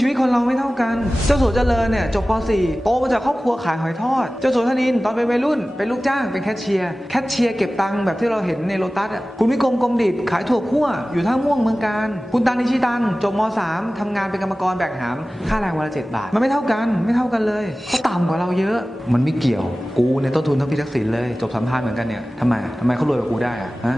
ชีวิตคนเราไม่เท่ากัน เจ้าสัวเจริญเนี่ยจบป .4 โตมาจากครอบครัวขายหอยทอด เจ้าสัวธนินตอนเป็นวัยรุ่นเป็นลูกจ้างเป็นแคชเชียร์แคชเชียร์เก็บตังค์แบบที่เราเห็นในโลตัสอะคุณวิกรมกรมดิตขายถั่วคั่วอยู่ท่าม่วงเมืองการ คุณตันนิชิตันจบม .3 ทำงานเป็นกรรมกรแบกหามค่าแรงวันละ7บาท มันไม่เท่ากันไม่เท่ากันเลยเขาต่ำกว่าเราเยอะ มันไม่เกี่ยวกูในต้นทุนเท่าพี่ทักษิณเลย จบสัมภาษณ์เหมือนกันเนี่ยทำไมทำไมเขารวยกว่ากูได้อะฮะ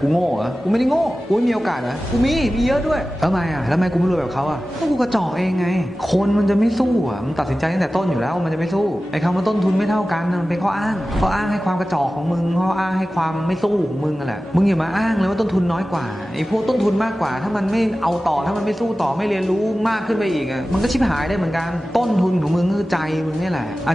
กูโง่เหรอกูไม่ได้โง่กูไม่มีโอกาสเหรอกูมีมีเยอะด้วยทำไมอะแล้วทำไมกูไม่รวยแบบเขาอะก็กูกระจอกเองไงคนมันจะไม่สู้อะมันตัดสินใจตั้งแต่ต้นอยู่แล้ว มันจะไม่สู้ไอ้คำว่าต้นทุนไม่เท่ากันมันเป็นข้ออ้างข้ออ้างให้ความกระจอกของมึงข้ออ้างให้ความไม่สู้ของมึงอะแหละมึงอย่ามาอ้างเลยว่าต้นทุนน้อยกว่าไอ้พวกต้นทุนมากกว่า ถ้ามันไม่เอาต่อถ้ามันไม่สู้ต่อไม่เรียนรู้มากขึ้นไปอีกอะมันก็ชิบหายได้เหมือนกันต้นทุนของมึงคือใจมึงนี่แหละอา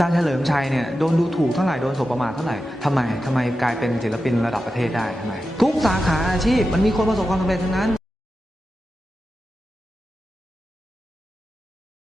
จารย์เฉลิมชัยเนี่ยโดนดูถูกเท่าไหร่โดนสบประมาทเท่าไหร่ทำไมทำไมกลายเป็นศิลปินระดับประเทศได้ทำไมทุกสาขาอาชีพมันมีคนประสบความสำเร็จทั้งนั้น